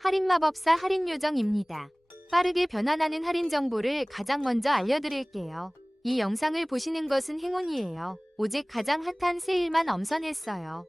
할인마법사 할인요정입니다. 빠르게 변환하는 할인 정보를 가장 먼저 알려드릴게요. 이 영상을 보시는 것은 행운이에요. 오직 가장 핫한 세일만 엄선했어요.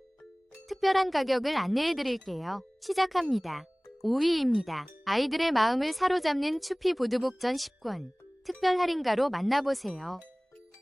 특별한 가격을 안내해드릴게요. 시작합니다. 5위입니다. 아이들의 마음을 사로잡는 추피 보드북 전 10권. 특별 할인가로 만나보세요.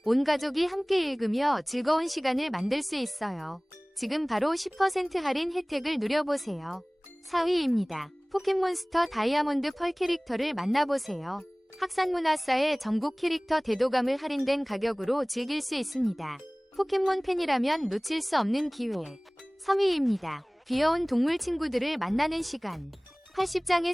온 가족이 함께 읽으며 즐거운 시간을 만들 수 있어요. 지금 바로 10% 할인 혜택을 누려보세요. 4위입니다. 포켓몬스터 다이아몬드 펄 캐릭터를 만나보세요. 학산문화사의 전국 캐릭터 대도감을 할인된 가격으로 즐길 수 있습니다. 포켓몬 팬이라면 놓칠 수 없는 기회. 3위입니다. 귀여운 동물 친구들을 만나는 시간. 80장의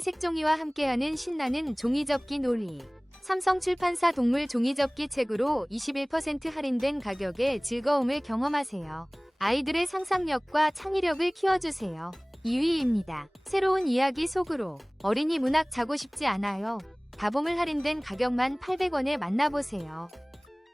색종이와 함께하는 신나는 종이접기 놀이. 삼성 출판사 동물 종이접기 책으로 21% 할인된 가격에 즐거움을 경험하세요. 아이들의 상상력과 창의력을 키워주세요. 2위입니다. 새로운 이야기 속으로 어린이 문학 자고 싶지 않아요. 다봄을 할인된 가격만 800원에 만나보세요.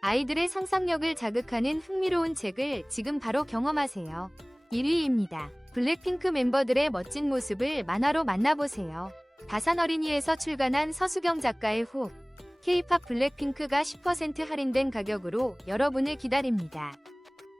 아이들의 상상력을 자극하는 흥미로운 책을 지금 바로 경험하세요. 1위입니다. 블랙핑크 멤버들의 멋진 모습을 만화로 만나보세요. 다산 어린이에서 출간한 서수경 작가의 훅. K-팝 블랙핑크가 10% 할인된 가격으로 여러분을 기다립니다.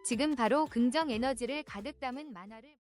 지금 바로 긍정 에너지를 가득 담은 만화를